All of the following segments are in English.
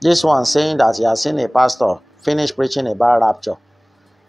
This one saying that he has seen a pastor finish preaching about rapture.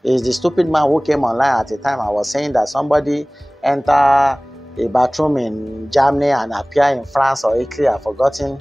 Is the stupid man who came online at the time I was saying that somebody enter a bathroom in Germany and appear in France or Italy, I've forgotten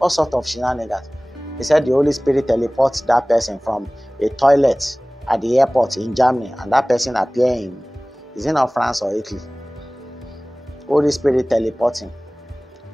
all sort of shenanigans. He said the Holy Spirit teleports that person from a toilet at the airport in Germany and that person appear in, is it not France or Italy? Holy Spirit teleporting.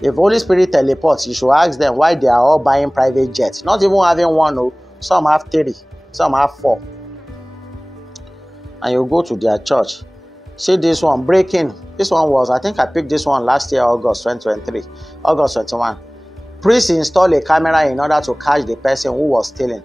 If Holy Spirit teleports, you should ask them why they are all buying private jets. Not even having one, oh, some have three, some have four. And you go to their church. See this one breaking. This one was, I think I picked this one last year, August 2023, August 21. Priest installed a camera in order to catch the person who was stealing,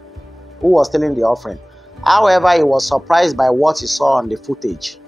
who was stealing the offering. However, he was surprised by what he saw on the footage.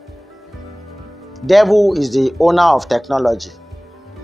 Devil is the owner of technology.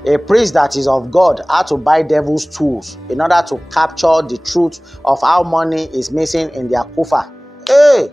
A priest that is of God had to buy devil's tools in order to capture the truth of how money is missing in their kufa. Hey!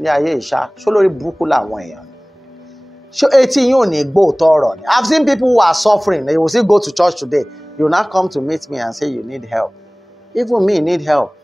ayé etí I've seen people who are suffering. They will still go to church today. You now come to meet me and say you need help. Even me need help.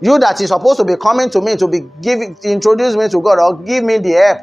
You that is supposed to be coming to me to be giving introduce me to God or give me the help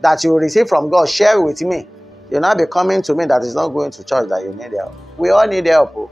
that you receive from God share with me you now be coming to me that is not going to church that you need help. We all need help o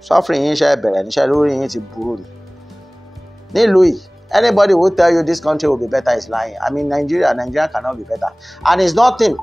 suffering yín ṣe bẹ̀rẹ̀ níṣẹ́ lórí yín ti burú ni. Nílùú anybody who tell you this country will be better is lying. I mean nigeria nigeria cannot be better. And it's nothing.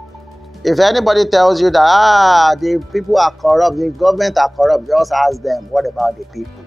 If anybody tells you that ah the people are corrupt the government are corrupt just ask them what about the people?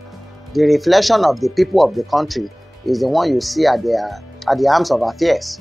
The reflection of the people of the country is the one you see at their at the arms of affairs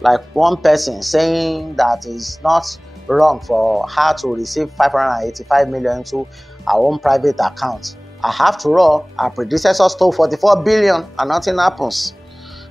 like one person saying that it's not wrong for her to receive 585 million to her own private account. After all her predecessor stole 44 billion and nothing happens.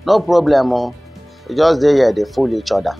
No problem o. You just dey here dey fool each other.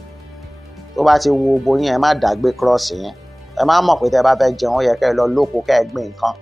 Tó bá ti wo gbogbo yín ẹ má dàgbé cross yẹn ẹ má mọ̀ pé tẹ́ bá fẹ́ jẹun ó yẹ kẹ́ ẹ lọ lóko kẹ́ ẹ gbìn nǹkan.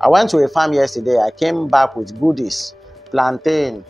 I went to a farm yesterday. I came back with goodies plantain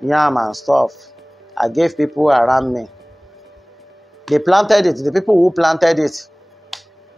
yam and stuff I gave people around me they planted it the people who planted it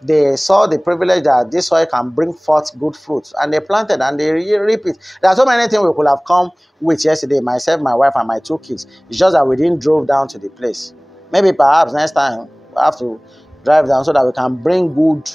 they saw the privilege that this soil can bring forth good fruits and they planted and they reap it. There are so many things we could have come with yesterday, myself, my wife, and my two kids. It's just that we didn't drove down to the place. Maybe perhaps next time we have to drive down so that we can bring good,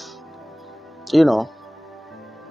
you know.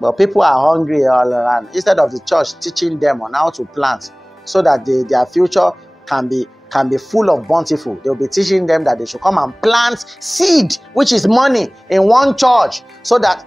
But people are hungry all around. Instead of the church teaching them on how to plant so that they, their future can be can be full of bountiful. They'll be teaching them that they should come and plant seed, which is money, in one church, so that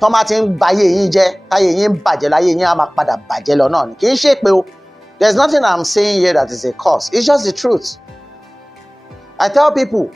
tọ́mà ti ń bayé yín jẹ́ táyé yín bàjẹ́ láyé yín á pé o. There's nothing I'm saying here that is a cause it's just the truth. I tell people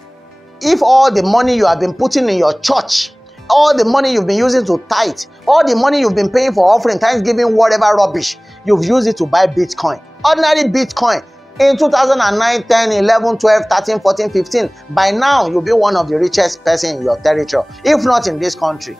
if all the money you have been putting in your church all the money you've been using to tithe all the money you've been paying for offering thanksgiving whatever rubbish you've used it to buy bitcoin. Ordinary bitcoin in 2009 10 11 12 13 14 15 by now you'll be one of the richest person in your territory if not in this country.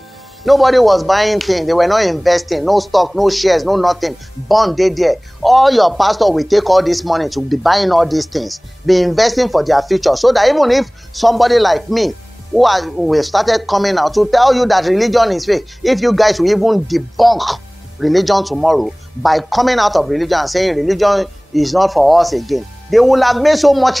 Nobody was buying things. They were not investing. No stock no shares no nothing. Bond dey there. All your pastor will take all this money to be buying all these things. Be investing for their future. So that even if somebody like me who has who have started coming out to tell you that religion is fake if you guys will even debunk religion tomorrow by coming out of religion and saying religion is not for us again they will have made so much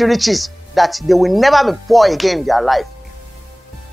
riches that they will never be poor again in their life.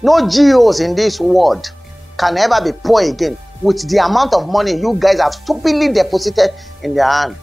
No geos in this world can ever be poor again. With the amount of money you guys have stupidly deposited in their hand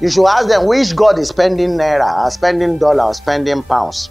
you should ask them which god is spending naira or spending dollar or spending pounds.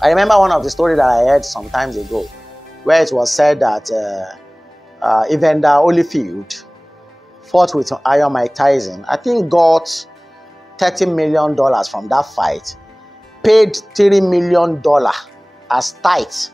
I remember one of the story that i heard some times ago where it was said that uh, uh, evander holyfield fought with iron mike tyson i think got 30 million dollars from that fight paid 3 million dollar as tithe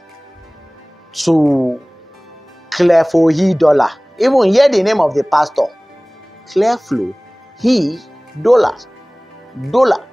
to Clefo He Dollar. Even hear the name of the pastor. Cleflo He Dollar. Dollar.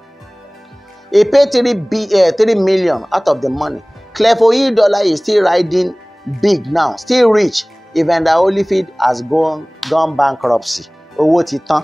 He paid 3, B, uh, 3 million out of the money. Clefo He Dollar is still riding big now, still rich. Evander Holyfield has gone, gone bankruptcy. Owó ti tán.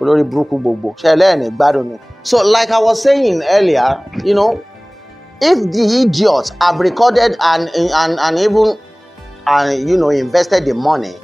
Olórí burúkú gbogbo. Ṣé ẹlẹ́yìn gbádùn? So like I was saying earlier, you know, if the idiots have recorded and and and even and you know invested the money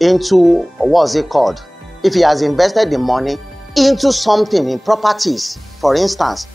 into what's it called if he has invested the money into something in properties for instance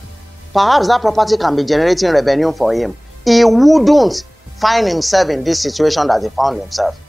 perhaps that property can be generating revenue for him he wouldn't find himself in this situation that he found himself.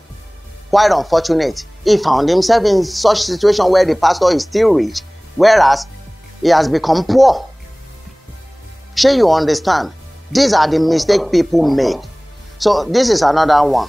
Quite unfortunate. He found himself in such situation where the pastor is still rich whereas he has become poor. Sure you understand? These are the mistake people make. So this is another one.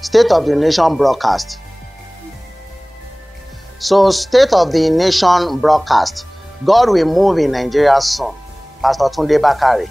State of the nation broadcast. So state of the nation broadcast. God will move in nigeria soon. Pastor tunde bakare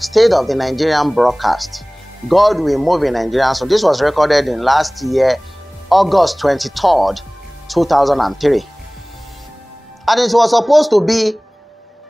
state of the nigerian broadcast god will move in nigeria So this was recorded in last year august 23rd 2003 and it was supposed to be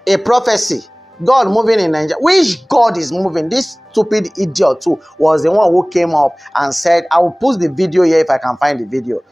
a prophecy God moving in Nigeria. Which God is moving? This stupid idiot too was the one who came up and said, I will post the video here if I can find the video.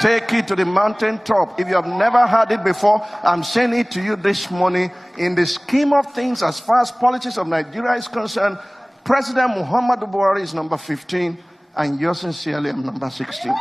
Take it to the mountain top. If you have never heard it before, I'm saying it to you this morning. In the scheme of things, as far as politics of Nigeria is concerned, President Muhammadu Buhari is number 15, and yours sincerely, I'm number 16.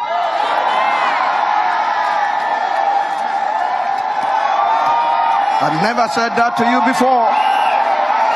I've never said that to you before.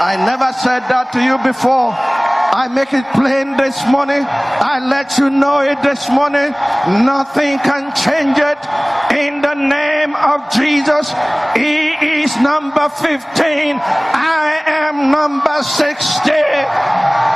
I never said that to you before. I make it plain this morning. I let you know it this morning. Nothing can change it. In the name of Jesus, He is number 15. I am number 60.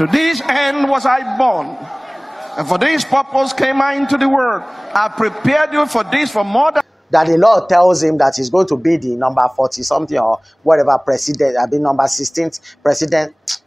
To this end was I born. And for this purpose came I into the world. I prepared you for this for more than that the Lord tells him that he's going to be the number 40 something or whatever president, I mean number 16th president.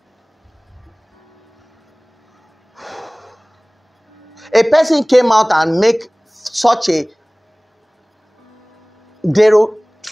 A person came out and make such a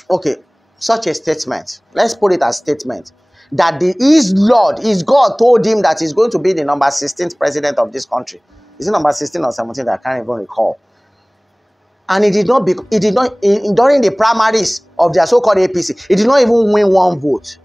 okay, such a statement. Let's put it as statement that the, his Lord, his God told him that he's going to be the number 16th president of this country. Is it number 16 or 17 that I can't even recall? And he did not be, he did not in, during the primaries of their so-called APC, he did not even win one vote.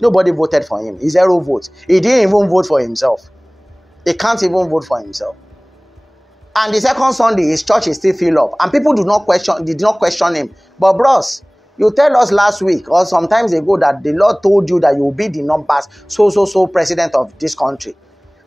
Nobody voted for him. He zero votes. He didn't even vote for himself. He can't even vote for himself. And the second Sunday, his church is still filled up. And people do not question, They did not question him. But bros, you tell us last week or sometimes ago that the Lord told you that you will be the numbers so so so president of this country,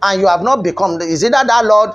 and you have not become. Is it that that Lord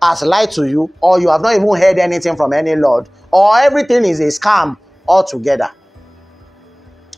has lied to you, or you have not even heard anything from any Lord, or everything is a scam altogether?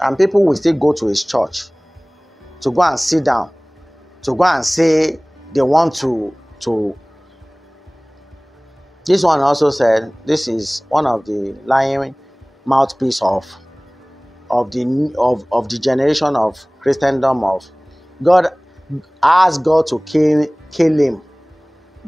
And people will still go to his church to go and sit down, to go and say they want to to. This one also said this is one of the lying mouthpiece of of the of, of the generation of Christendom of God asked God to kill kill him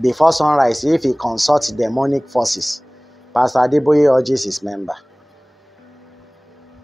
before sunrise if he consults demonic forces. Pastor Adeboye urges his member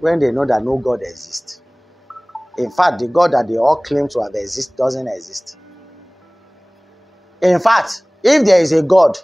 when they know that no God exists. In fact, the God that they all claim to have exist doesn't exist. In fact, if there is a God,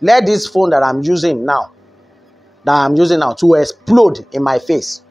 let this phone that I'm using now that I'm using now to explode in my face.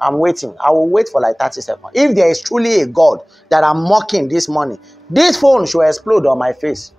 I'm waiting. I will wait for like 30 seconds. If there is truly a God that I'm mocking this morning, this phone should explode on my face.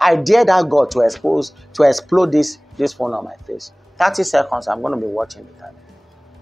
I dare that God to expose, to explode this, this phone on my face. 30 seconds, I'm going to be watching the time.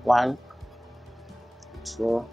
One, two,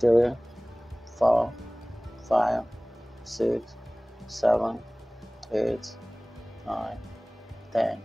three, four, five, six, seven, eight, nine, ten.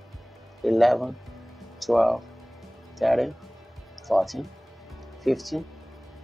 11, 12, 13, 14, 15,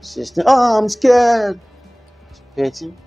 16. Oh, I'm scared. 18,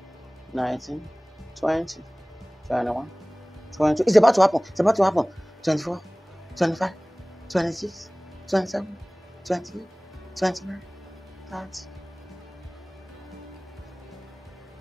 19, 20, 21, 22. It's about to happen. It's about to happen. 24, 25, 26, 27, 28, 29, 30.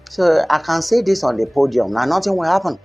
So I can say this on the podium. Now nothing will happen.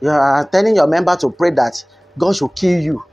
You are telling your member to pray that God should kill you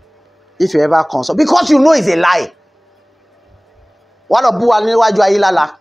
if you ever consult. Because you know it's a lie. Wọ́n lọ bú wa níwájú ayé lála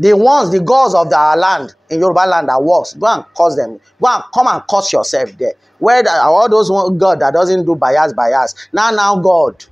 the ones the gods of our land in yoruba land that works go and curse them. Go and come and curse yourself there. Where the, all those one god that doesn't do bias bias. Now now god.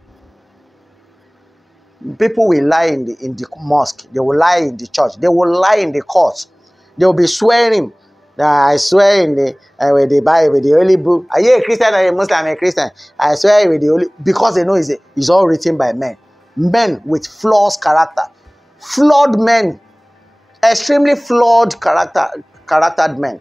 People will lie in the in the mosque. They will lie in the church. They will lie in the court they will be swearing i swear in the uh, with the bible with the holy book. Are you a christian or a muslim? A christian. I swear with the holy because they know it's, a, it's all written by men. Men with flaws character. Flawed men. Extremely flawed character charactered men.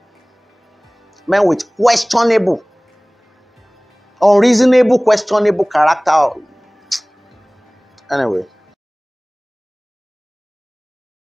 Men with questionable unreasonable questionable character. Anyway